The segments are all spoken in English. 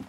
you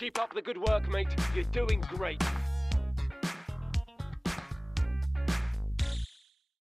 Keep up the good work, mate. You're doing great.